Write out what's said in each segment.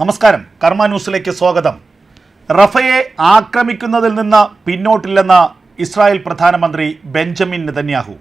നമസ്കാരം. കർമ്മ ന്യൂസിലേക്ക് സ്വാഗതം. റഫയെ ആക്രമിക്കുന്നതിൽ നിന്ന് പിന്നോട്ടില്ലെന്ന് ഇസ്രായേൽ പ്രധാനമന്ത്രി ബെഞ്ചമിൻ നെതന്യാഹു.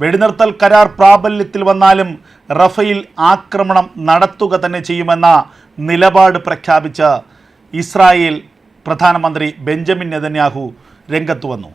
വെടിനിർത്തൽ കരാർ പ്രാബല്യത്തിൽ വന്നാലും റഫയിൽ ആക്രമണം നടത്തുക തന്നെ ചെയ്യുമെന്ന നിലപാട് പ്രഖ്യാപിച്ച് ഇസ്രായേൽ പ്രധാനമന്ത്രി ബെഞ്ചമിൻ നെതന്യാഹു രംഗത്ത് വന്നു.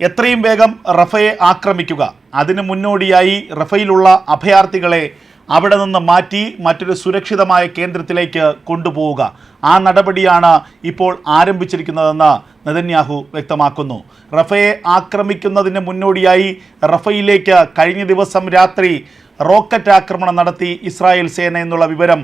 എത്രയും വേഗം റഫയെ ആക്രമിക്കുക. അതിന് മുന്നോടിയായി റഫയിലുള്ള അഭയാർത്ഥികളെ അവിടെ നിന്ന് മാറ്റി മറ്റൊരു സുരക്ഷിതമായ കേന്ദ്രത്തിലേക്ക് കൊണ്ടുപോവുക. ആ നടപടിയാണ് ഇപ്പോൾ ആരംഭിച്ചിരിക്കുന്നതെന്ന് നെതന്യാഹു വ്യക്തമാക്കുന്നു. റഫയെ ആക്രമിക്കുന്നതിന് മുന്നോടിയായി റഫയിലേക്ക് കഴിഞ്ഞ ദിവസം രാത്രി റോക്കറ്റ് ആക്രമണം നടത്തി ഇസ്രായേൽ സേന എന്നുള്ള വിവരം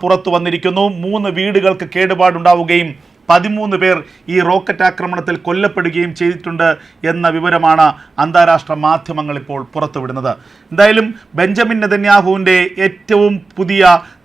പുറത്തു വന്നിരിക്കുന്നു. മൂന്ന് വീടുകൾക്ക് കേടുപാടുണ്ടാവുകയും പതിമൂന്ന് പേർ ഈ റോക്കറ്റ് ആക്രമണത്തിൽ കൊല്ലപ്പെടുകയും ചെയ്തിട്ടുണ്ട് എന്ന വിവരമാണ് അന്താരാഷ്ട്ര മാധ്യമങ്ങൾ ഇപ്പോൾ പുറത്തുവിടുന്നത്. എന്തായാലും ബെഞ്ചമിൻ നെതന്യാഹുവിന്റെ ഏറ്റവും പുതിയ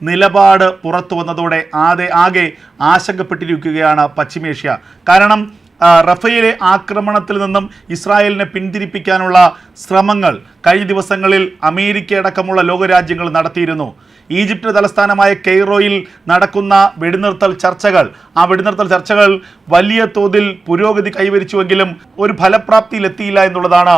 നിലപാട് പുറത്തു വന്നതോടെ ആകെ ആകെ ആശങ്കപ്പെട്ടിരിക്കുകയാണ് പശ്ചിമേഷ്യ. കാരണം ആ, റഫേലെ ആക്രമണത്തിൽ നിന്നും ഇസ്രായേലിനെ പിന്തിരിപ്പിക്കാനുള്ള ശ്രമങ്ങൾ കഴിഞ്ഞ ദിവസങ്ങളിൽ അമേരിക്ക അടക്കമുള്ള ലോകരാജ്യങ്ങൾ നടത്തിയിരുന്നു. ഈജിപ്ത് തലസ്ഥാനമായ കെയ്റോയിൽ നടക്കുന്ന വെടിനിർത്തൽ ചർച്ചകൾ ആ വെടിനിർത്തൽ ചർച്ചകൾ വലിയ തോതിൽ പുരോഗതി കൈവരിച്ചുവെങ്കിലും ഒരു ഫലപ്രാപ്തിയിലെത്തിയില്ല എന്നുള്ളതാണ്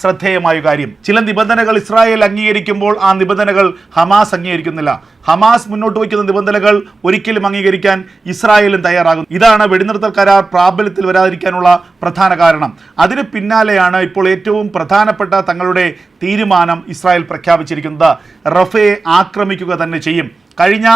ശ്രദ്ധേയമായ കാര്യം. ചില നിബന്ധനകൾ ഇസ്രായേൽ അംഗീകരിക്കുമ്പോൾ ആ നിബന്ധനകൾ ഹമാസ് അംഗീകരിക്കുന്നില്ല. ഹമാസ് മുന്നോട്ട് വയ്ക്കുന്ന നിബന്ധനകൾ ഒരിക്കലും അംഗീകരിക്കാൻ ഇസ്രായേലും തയ്യാറാകും ഇതാണ് വെടിനിർത്തൽ കരാർ പ്രാബല്യത്തിൽ വരാതിരിക്കാനുള്ള പ്രധാന കാരണം. അതിന് പിന്നാലെയാണ് ഇപ്പോൾ ഏറ്റവും പ്രധാനപ്പെട്ട തങ്ങളുടെ തീരുമാനം ഇസ്രായേൽ പ്രഖ്യാപിച്ചിരിക്കുന്നത്. റഫയെ ആക്രമിക്കുക തന്നെ ചെയ്യും. കഴിഞ്ഞ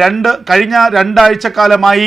രണ്ട് കഴിഞ്ഞ രണ്ടാഴ്ചക്കാലമായി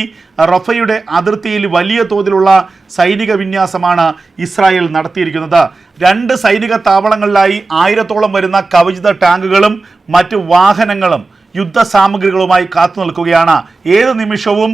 റഫയുടെ അതിർത്തിയിൽ വലിയ തോതിലുള്ള സൈനിക വിന്യാസമാണ് ഇസ്രായേൽ നടത്തിയിരിക്കുന്നത്. രണ്ട് സൈനിക താവളങ്ങളിലായി ആയിരത്തോളം വരുന്ന കവചിത ടാങ്കുകളും മറ്റ് വാഹനങ്ങളും യുദ്ധ സാമഗ്രികളുമായി കാത്തു നിൽക്കുകയാണ്. ഏത് നിമിഷവും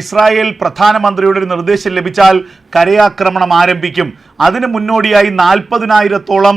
ഇസ്രായേൽ പ്രധാനമന്ത്രിയുടെ ഒരു നിർദ്ദേശം ലഭിച്ചാൽ കരയാക്രമണം ആരംഭിക്കും. അതിന് മുന്നോടിയായി നാൽപ്പതിനായിരത്തോളം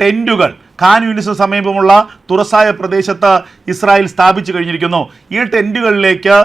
ടെന്റുകൾ ഖാൻ യൂനിസിന് സമീപമുള്ള തുറസായ പ്രദേശത്ത് ഇസ്രായേൽ സ്ഥാപിച്ചു കഴിഞ്ഞിരിക്കുന്നു. ഈ ടെന്റുകളിലേക്ക്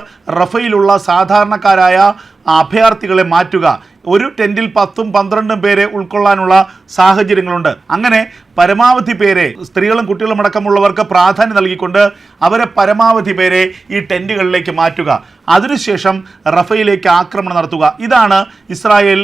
റഫയിലുള്ള സാധാരണക്കാരായ അഭയാർത്ഥികളെ മാറ്റുക. ഒരു ടെന്റിൽ പത്തും പന്ത്രണ്ടും പേരെ ഉൾക്കൊള്ളാനുള്ള സാഹചര്യങ്ങളുണ്ട്. അങ്ങനെ പരമാവധി പേരെ സ്ത്രീകളും കുട്ടികളും അടക്കമുള്ളവർക്ക് പ്രാധാന്യം നൽകിക്കൊണ്ട് അവരെ പരമാവധി പേരെ ഈ ടെന്റുകളിലേക്ക് മാറ്റുക. അതിനുശേഷം റഫയിലേക്ക് ആക്രമണം നടത്തുക. ഇതാണ് ഇസ്രായേൽ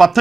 പദ്ധ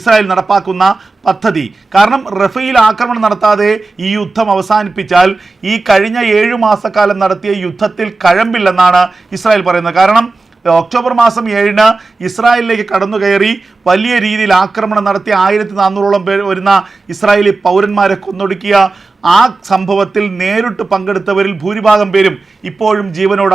ഇസ്രായേൽ നടപ്പാക്കുന്ന പദ്ധതി. കാരണം റഫയിൽ ആക്രമണം നടത്താതെ ഈ യുദ്ധം അവസാനിപ്പിച്ചാൽ ഈ കഴിഞ്ഞ ഏഴു മാസക്കാലം നടത്തിയ യുദ്ധത്തിൽ കഴമ്പില്ലെന്നാണ് ഇസ്രായേൽ പറയുന്നത്. കാരണം ഒക്ടോബർ മാസം ഏഴിന് ഇസ്രായേലിലേക്ക് കടന്നു കയറി വലിയ രീതിയിൽ ആക്രമണം നടത്തി ആയിരത്തി നാനൂറോളം പേർ വരുന്ന ഇസ്രായേലി പൗരന്മാരെ കൊന്നൊടുക്കിയ ആ സംഭവത്തിൽ നേരിട്ട് പങ്കെടുത്തവരിൽ ഭൂരിഭാഗം പേരും ഇപ്പോഴും ജീവനോട്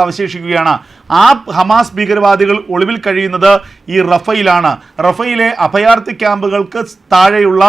അവശേഷിക്കുകയാണ്. ആ ഹമാസ് ഭീകരവാദികൾ ഒളിവിൽ കഴിയുന്നത് ഈ റഫയിലാണ്. റഫയിലെ അഭയാർത്ഥി ക്യാമ്പുകൾക്ക് താഴെയുള്ള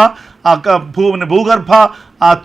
ആ, ക- ഭൂ- പിന്നെ ഭൂഗർഭ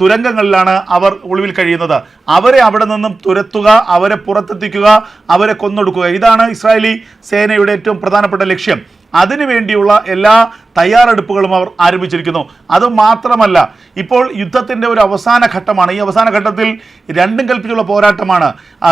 തുരങ്കങ്ങളിലാണ് അവർ ഒളിവിൽ കഴിയുന്നത്. അവരെ അവിടെ നിന്നും തുരത്തുക അവരെ പുറത്തെത്തിക്കുക അവരെ കൊന്നൊടുക്കുക. ഇതാണ് ഇസ്രായേലി സേനയുടെ ഏറ്റവും പ്രധാനപ്പെട്ട ലക്ഷ്യം. അതിനു വേണ്ടിയുള്ള എല്ലാ തയ്യാറെടുപ്പുകളും അവർ ആരംഭിച്ചിരിക്കുന്നു. അത് മാത്രമല്ല ഇപ്പോൾ യുദ്ധത്തിന്റെ ഒരു അവസാന ഘട്ടമാണ്. ഈ അവസാന ഘട്ടത്തിൽ രണ്ടും കൽപ്പിച്ചുള്ള പോരാട്ടമാണ്.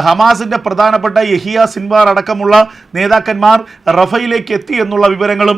ഹമാസിന്റെ പ്രധാനപ്പെട്ട യഹിയ സിൻവാർ അടക്കമുള്ള നേതാക്കന്മാർ റഫയിലേക്ക് എത്തി എന്നുള്ള വിവരങ്ങളും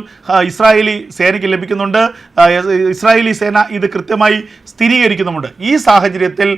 ഇസ്രായേലി സേനയ്ക്ക് ലഭിക്കുന്നുണ്ട്. ഇസ്രായേലി സേന ഇത് കൃത്യമായി സ്ഥിരീകരിക്കുന്നുമുണ്ട്. ഈ സാഹചര്യത്തിൽ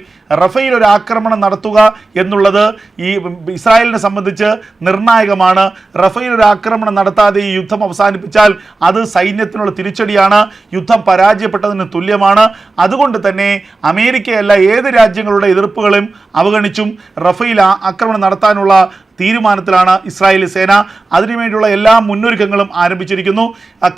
റഫയിൽ ഒരു ആക്രമണം നടത്തുക എന്നുള്ളത് ഈ ഇസ്രായേലിനെ സംബന്ധിച്ച് നിർണായകമാണ്. റഫയിൽ ഒരു ആക്രമണം നടത്താതെ ഈ യുദ്ധം അവസാനിപ്പിച്ചാൽ അത് സൈന്യത്തിനുള്ള തിരിച്ചടിയാണ്. യുദ്ധം പരാജയപ്പെട്ടതിന് തുല്യമാണ്. അതുകൊണ്ട് തന്നെ അമേരിക്കയല്ല ഏത് രാജ്യങ്ങളുടെ എതിർപ്പുകളും അവഗണിച്ചും റഫയിൽ ആക്രമണം നടത്താനുള്ള തീരുമാനത്തിലാണ് ഇസ്രായേലി സേന അതിനുവേണ്ടിയുള്ള എല്ലാ മുന്നൊരുക്കങ്ങളും ആരംഭിച്ചിരിക്കുന്നു.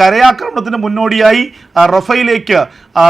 കരയാക്രമണത്തിന് മുന്നോടിയായി റഫയിലേക്ക്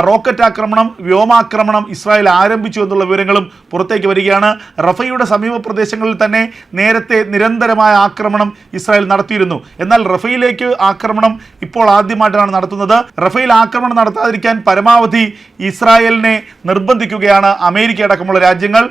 റോക്കറ്റ് ആക്രമണം വ്യോമാക്രമണം ഇസ്രായേൽ ആരംഭിച്ചു എന്നുള്ള വിവരങ്ങളും പുറത്തേക്ക് വരികയാണ്. റഫയുടെ സമീപ പ്രദേശങ്ങളിൽ തന്നെ നേരത്തെ നിരന്തരമായ ആക്രമണം ഇസ്രായേൽ നടത്തിയിരുന്നു. എന്നാൽ റഫയിലേക്ക് ആക്രമണം ഇപ്പോൾ ആദ്യമായിട്ടാണ് നടത്തുന്നത്. റഫയിൽ ആക്രമണം നടത്താതിരിക്കാൻ പരമാവധി ഇസ്രായേലിനെ നിർബന്ധിക്കുകയാണ് അമേരിക്ക അടക്കമുള്ള രാജ്യങ്ങൾ.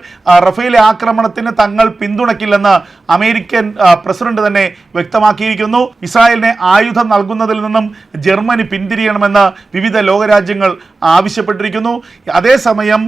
റഫയിലെ ആക്രമണത്തിന് തങ്ങൾ പിന്തുണയ്ക്കില്ലെന്ന് അമേരിക്കൻ പ്രസിഡന്റ് തന്നെ വ്യക്തമാക്കിയിരിക്കുന്നു. ഇസ്രായേലിനെ ആയുധം നൽകുന്നതിൽ നിന്നും ജർമ്മനി പിന്തിരിയണമെന്ന് വിവിധ ലോകരാജ്യങ്ങൾ ആവശ്യപ്പെട്ടിരിക്കുന്നു. അതേസമയം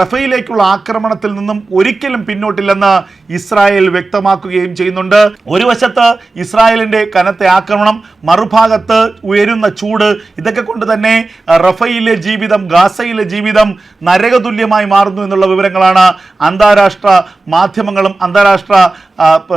റഫയിലേക്കുള്ള ആക്രമണത്തിൽ നിന്നും ഒരിക്കലും പിന്നോട്ടില്ലെന്ന് ഇസ്രായേൽ വ്യക്തമാക്കുകയും ചെയ്യുന്നുണ്ട്. ഒരു വശത്ത് ഇസ്രായേലിന്റെ കനത്ത ആക്രമണം മറുഭാഗത്ത് ഉയരുന്ന ചൂട് ഇതൊക്കെ കൊണ്ട് തന്നെ റഫയിലെ ജീവിതം ഗാസയിലെ ജീവിതം നരകതുല്യമായി മാറുന്നു എന്നുള്ള വിവരങ്ങളാണ് അന്താരാഷ്ട്ര മാധ്യമങ്ങളും അന്താരാഷ്ട്ര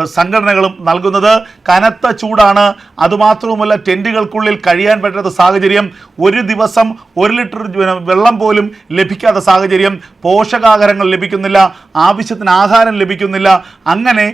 സംഘടനകളും നൽകുന്നത്. കനത്ത ചൂടാണ്. അതുമാത്രവുമല്ല ടെന്റുകൾക്കുള്ളിൽ കഴിയാൻ പറ്റാത്ത സാഹചര്യം. ഒരു ദിവസം ഒരു ലിറ്റർ വെള്ളം പോലും ലഭിക്കാത്ത സാഹചര്യം പോഷകാഹാരങ്ങൾ ലഭിക്കുന്നില്ല ആവശ്യത്തിന് ആഹാരം ലഭിക്കുന്നില്ല. അങ്ങനെ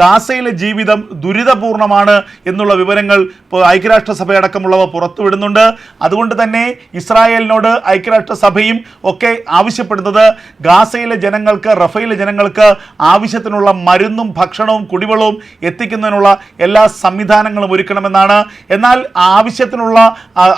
ഗാസയിലെ ജീവിതം ദുരിതപൂർണമാണ് എന്നുള്ള വിവരങ്ങൾ ഇപ്പോൾ ഐക്യരാഷ്ട്രസഭയടക്കമുള്ളവ പുറത്തുവിടുന്നുണ്ട്. അതുകൊണ്ട് തന്നെ ഇസ്രായേലിനോട് ഐക്യരാഷ്ട്രസഭയും ഒക്കെ ആവശ്യപ്പെടുന്നത് ഗാസയിലെ ജനങ്ങൾക്ക് റഫയിലെ ജനങ്ങൾക്ക് ആവശ്യത്തിനുള്ള മരുന്നും ഭക്ഷണവും കുടിവെള്ളവും എത്തിക്കുന്നതിനുള്ള എല്ലാ സംവിധാനങ്ങളും ഒരുക്കണമെന്നാണ്. എന്നാൽ ആവശ്യത്തിനുള്ള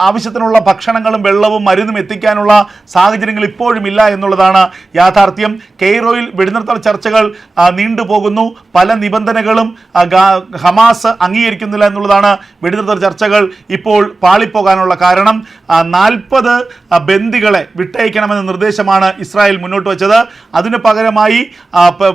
ആവശ്യത്തിനുള്ള ഭക്ഷണങ്ങളും വെള്ളവും മരുന്നും എത്തിക്കാനുള്ള സാഹചര്യങ്ങൾ ഇപ്പോഴും ഇല്ല എന്നുള്ളതാണ് യാഥാർത്ഥ്യം. കെയ്റോയിൽ വെടിനിർത്തൽ ചർച്ചകൾ നീണ്ടുപോകുന്നു പല നിബന്ധനകളും ഹമാസ് അംഗീകരിക്കുന്നില്ല എന്നുള്ളതാണ് വെടിനിർത്തൽ ചർച്ചകൾ ഇപ്പോൾ പാളിപ്പോകാനുള്ള കാരണം. നാൽപ്പത് ബന്ദികളെ വിട്ടയക്കണമെന്ന നിർദ്ദേശമാണ് ഇസ്രായേൽ മുന്നോട്ട് വെച്ചത്. അതിന് പകരമായി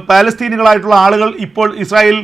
പാലസ്തീനുകളായിട്ടുള്ള ആളുകൾ ഇപ്പോൾ ഇസ്രായേൽ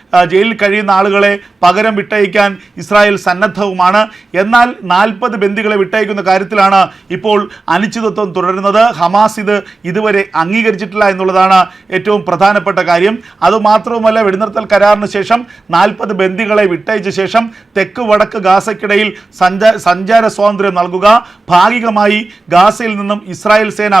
ജയിലിൽ കഴിയുന്ന ആളുകളെ പകരം വിട്ടയക്കാൻ ഇസ്രായേൽ സന്നദ്ധവുമാണ്. എന്നാൽ നാൽപ്പത് ബന്ദികളെ വിട്ടയക്കുന്ന കാര്യത്തിലാണ് ഇപ്പോൾ അനിശ്ചിതത്വം തുടരുന്നത്. ഹമാസ് ഇത് ഇതുവരെ അംഗീകരിച്ചിട്ടില്ല എന്നുള്ളതാണ് ഏറ്റവും പ്രധാനപ്പെട്ട കാര്യം. അതുമാത്രവുമല്ല വെടിനിർത്തൽ കരാറിന് ശേഷം നാൽപ്പത് ബന്ദികളെ വിട്ടയച്ച ശേഷം തെക്ക് വടക്ക് ഗാസയ്ക്കിടയിൽ സഞ്ചാ സഞ്ചാര സ്വാതന്ത്ര്യം നൽകുക. ഭാഗികമായി ഗാസയിൽ നിന്നും ഇസ്രായേൽ സേന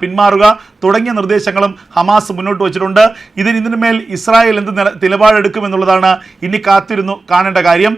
പിന്മാറുക തുടങ്ങിയ നിർദ്ദേശങ്ങളും ഹമാസ് മുന്നോട്ട് വച്ചിട്ടുണ്ട്. ഇതിന് ഇതിനുമേൽ ഇസ്രായേൽ എന്ത് നില നിലപാടെടുക്കുമെന്നുള്ളതാണ് ഇനി കാത്തിരുന്നു കാണേണ്ട കാര്യം.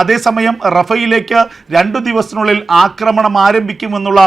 അതേസമയം റഫയിലേക്ക് രണ്ടു ദിവസത്തിനുള്ളിൽ ആക്രമണം ആരംഭിക്കുമെന്നുള്ള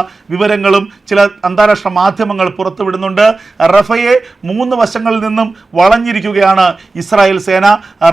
വിവരങ്ങളും ചില അന്താരാഷ്ട്ര മാധ്യമങ്ങൾ പുറത്തുവിടുന്നുണ്ട്. റഫയെ മൂന്ന് വശങ്ങളിൽ നിന്നും വളഞ്ഞിരിക്കുകയാണ് ഇസ്രായേൽ സേന.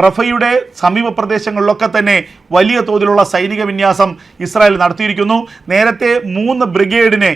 റഫയുടെ സമീപ പ്രദേശങ്ങളിലൊക്കെ തന്നെ വലിയ തോതിലുള്ള സൈനിക വിന്യാസം ഇസ്രായേൽ നടത്തിയിരിക്കുന്നു. നേരത്തെ മൂന്ന് ബ്രിഗേഡിനെ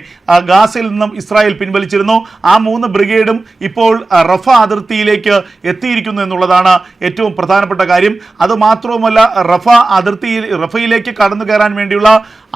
ഗാസയിൽ നിന്നും ഇസ്രായേൽ പിൻവലിച്ചിരുന്നു. ആ മൂന്ന് ബ്രിഗേഡും ഇപ്പോൾ റഫ അതിർത്തിയിലേക്ക് എത്തിയിരിക്കുന്നു എന്നുള്ളതാണ് ഏറ്റവും പ്രധാനപ്പെട്ട കാര്യം. അതുമാത്രവുമല്ല റഫ അതിർത്തിയിൽ റഫയിലേക്ക് കടന്നു കയറാൻ വേണ്ടിയുള്ള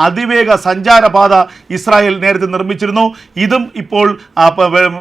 അതിവേഗ സഞ്ചാരപാത ഇസ്രായേൽ നേരത്തെ നിർമ്മിച്ചിരുന്നു. ഇതും ഇപ്പോൾ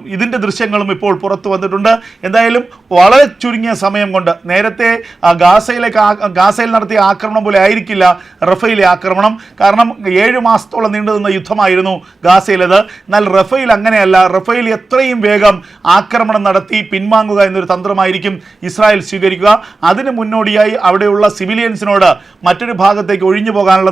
ഇതിന്റെ ദൃശ്യങ്ങളും ഇപ്പോൾ പുറത്തു വന്നിട്ടുണ്ട്. എന്തായാലും വളരെ ചുരുങ്ങിയ സമയം കൊണ്ട് നേരത്തെ ഗാസയിലേക്ക് ഗാസയിൽ നടത്തിയ ആക്രമണം പോലെ ആയിരിക്കില്ല റഫയിലെ ആക്രമണം. കാരണം ഏഴ് മാസത്തോളം നീണ്ടു നിന്ന യുദ്ധമായിരുന്നു ഗാസയിലത്. എന്നാൽ റഫയിൽ അങ്ങനെയല്ല. റഫയിൽ എത്രയും വേഗം ആക്രമണം നടത്തി പിൻവാങ്ങുക എന്നൊരു തന്ത്രമായിരിക്കും ഇസ്രായേൽ സ്വീകരിക്കുക. അതിന് മുന്നോടിയായി അവിടെയുള്ള സിവിലിയൻസിനോട് മറ്റൊരു ഭാഗത്തേക്ക് ഒഴിഞ്ഞു പോകാനുള്ള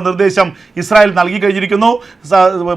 നിർദ്ദേശം ഇസ്രായേൽ നൽകി കഴിഞ്ഞിരിക്കുന്നു. സ-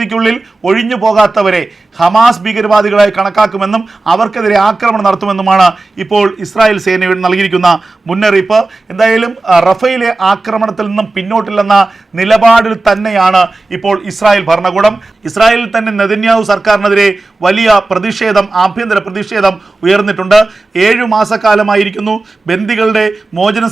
സമയപരിധിക്കുള്ളിൽ ഒഴിഞ്ഞു പോകാത്തവരെ ഹമാസ് ഭീകരവാദികളായി കണക്കാക്കുമെന്നും അവർക്കെതിരെ ആക്രമണം നടത്തുമെന്നുമാണ് ഇപ്പോൾ ഇസ്രായേൽ സേന നൽകിയിരിക്കുന്ന മുന്നറിയിപ്പ്. എന്തായാലും റഫയിലെ ആക്രമണത്തിൽ നിന്നും പിന്നോട്ടില്ലെന്ന നിലപാടിൽ തന്നെയാണ് ഇപ്പോൾ ഇസ്രായേൽ ഭരണകൂടം. ഇസ്രായേലിൽ തന്നെ നെതന്യാഹു സർക്കാരിനെതിരെ വലിയ പ്രതിഷേധം ആഭ്യന്തര പ്രതിഷേധം ഉയർന്നിട്ടുണ്ട്. ഏഴു മാസക്കാലമായിരിക്കുന്നു. ബന്ദികളുടെ മോചനം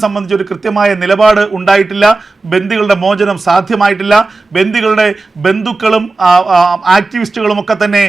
സംബന്ധിച്ച് ഒരു കൃത്യമായ നിലപാട് ഉണ്ടായിട്ടില്ല. ബന്ദികളുടെ മോചനം സാധ്യമായിട്ടില്ല. ബന്ദികളുടെ ബന്ധുക്കളും ആക്ടിവിസ്റ്റുകളും ഒക്കെ തന്നെ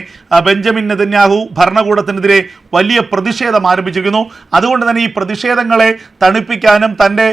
ബെഞ്ചമിൻ നെതന്യാഹു ഭരണകൂടത്തിനെതിരെ വലിയ പ്രതിഷേധം ആരംഭിച്ചിരിക്കുന്നു. അതുകൊണ്ട് തന്നെ ഈ പ്രതിഷേധങ്ങളെ തണുപ്പിക്കാനും തന്റെ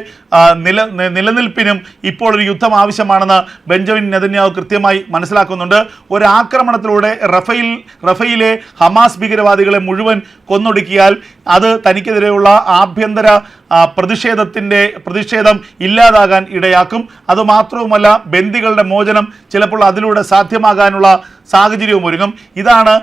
നില നിലനിൽപ്പിനും ഇപ്പോൾ ഒരു യുദ്ധം ആവശ്യമാണെന്ന് ബെഞ്ചമിൻ നെതന്യാഹു കൃത്യമായി മനസ്സിലാക്കുന്നുണ്ട്. ഒരാക്രമണത്തിലൂടെ റഫയിൽ റഫയിലെ ഹമാസ് ഭീകരവാദികളെ മുഴുവൻ കൊന്നൊടുക്കിയാൽ അത് തനിക്കെതിരെയുള്ള ആഭ്യന്തര പ്രതിഷേധത്തിന്റെ പ്രതിഷേധം ഇല്ലാതാകാൻ ഇടയാക്കും. അതുമാത്രവുമല്ല ബന്ദികളുടെ മോചനം ചിലപ്പോൾ അതിലൂടെ സാധ്യമാകാനുള്ള സാഹചര്യവും ഒരുങ്ങും. ഇതാണ്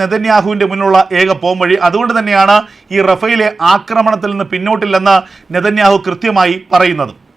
നെതന്യാഹുവിന്റെ മുന്നിലുള്ള ഏക പോംവഴി അതുകൊണ്ട് തന്നെയാണ് ഈ റഫയിലെ ആക്രമണത്തിൽ നിന്ന് പിന്നോട്ടില്ലെന്ന് നെതന്യാഹു കൃത്യമായി പറയുന്നത്.